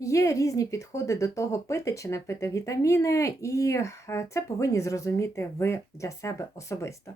Є різні підходи до того, пити чи не пити вітаміни, і е, це повинні зрозуміти ви для себе особисто.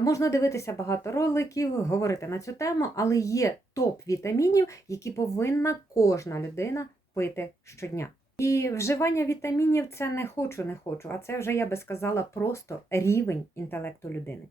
Можна дивитися багато роликів, говорити на цю тему, але є топ вітамінів, які повинна кожна людина пити щодня. І вживання вітамінів це не хочу, не хочу, а це вже я би сказала просто рівень інтелекту людини.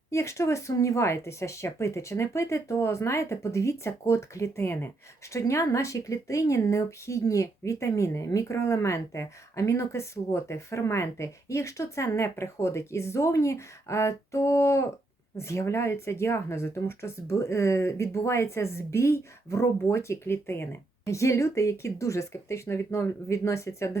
Якщо ви сумніваєтеся ще пити чи не пити, то знаєте, подивіться код клітини. Щодня нашій клітині необхідні вітаміни, мікроелементи, амінокислоти, ферменти. І якщо це не приходить іззовні, е, то з'являються діагнози, тому що е, відбувається збій в роботі клітини. Є люди, які дуже скептично відно- відносяться до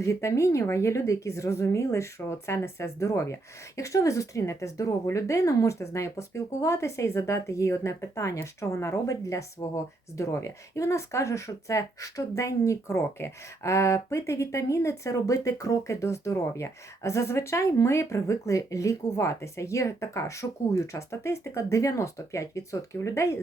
вітамінів, а є люди, які зрозуміли, що це несе здоров'я. Якщо ви зустрінете здорову людину, можете з нею поспілкуватися і задати їй одне питання, що вона робить для свого здоров'я. І вона скаже, що це щоденні кроки. Е, Пити вітаміни це робити кроки до здоров'я. Зазвичай ми привикли лікуватися. Є така шокуюча статистика: 95% людей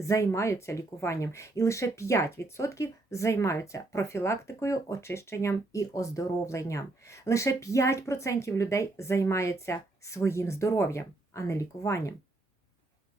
займаються лікуванням, і лише 5% займаються профілактикою, очищенням і оздоровленням. Лише 5% людей займаються своїм здоров'ям, а не лікуванням.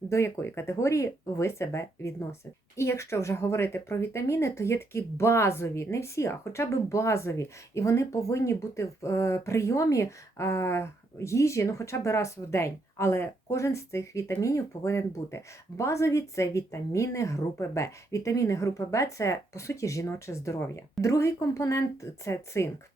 До якої категорії ви себе відносите? І якщо вже говорити про вітаміни, то є такі базові, не всі, а хоча б базові, і вони повинні бути в е, прийомі е, їжі, ну хоча б раз в день. Але кожен з цих вітамінів повинен бути. Базові це вітаміни групи Б. Вітаміни групи Б це по суті жіноче здоров'я. Другий компонент це цинк.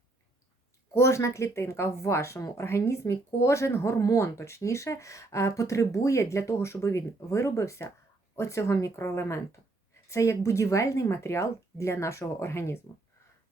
Кожна клітинка в вашому організмі, кожен гормон, точніше, е, потребує для того, щоб він виробився оцього мікроелементу. Це як будівельний матеріал для нашого організму.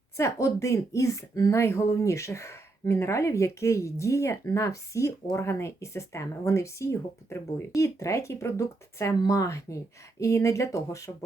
Це один із найголовніших мінералів, який діє на всі органи і системи. Вони всі його потребують. І третій продукт це магній. І не для того, щоб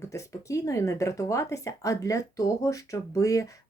бути спокійною, не дратуватися, а для того, щоб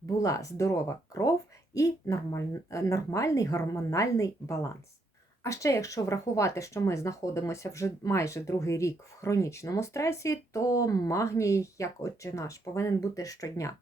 була здорова кров і нормаль- нормальний гормональний баланс. А ще якщо врахувати, що ми знаходимося вже майже другий рік в хронічному стресі, то магній, як отче наш, повинен бути щодня,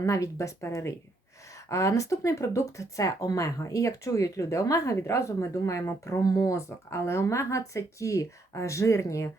навіть без переривів. Наступний продукт це омега. І як чують люди омега, відразу ми думаємо про мозок. Але омега це ті е, жирні,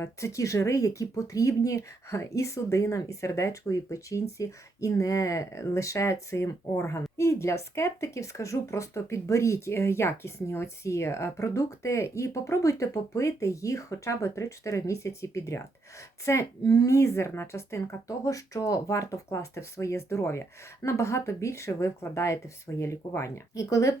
це ті жири, які потрібні і судинам, і сердечку, і печінці, і не лише цим органам. І для скептиків скажу, просто підберіть е, якісні оці е, продукти і попробуйте попити їх хоча б 3-4 місяці підряд. Це мізерна частинка того, що варто вкласти в своє здоров'я. Набагато більше ви вкладаєте в своє лікування. І коли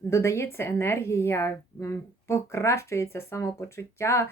додається енергія, покращується самопочуття,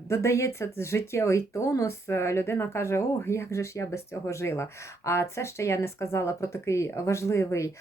додається життєвий тонус, е, людина каже: О, як же ж я без цього жила. А це ще я не сказала про такий важливий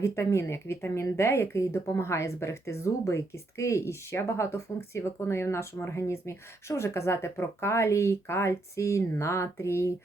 вітамін, як вітамін Д, який допомагає зберегти зуби і кістки, і ще багато функцій виконує в нашому організмі. Що вже казати про калій, кальцій, натрій.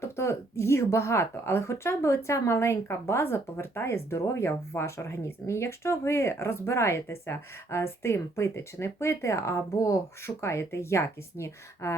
Тобто їх багато, але хоча б оця маленька база повертає здоров'я в ваш організм. І якщо ви розбираєтеся а, з тим, пити чи не пити, або шукаєте якісні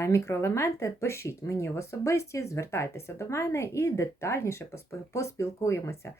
мікроелементи, пишіть мені в особисті, звертайтеся до мене і детальніше поспілкуємося.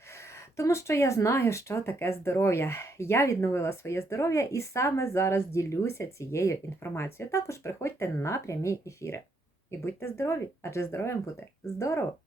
Тому що я знаю, що таке здоров'я. Я відновила своє здоров'я і саме зараз ділюся цією інформацією. Також приходьте на прямі ефіри. І будьте здорові, адже здоров'ям буде здорово!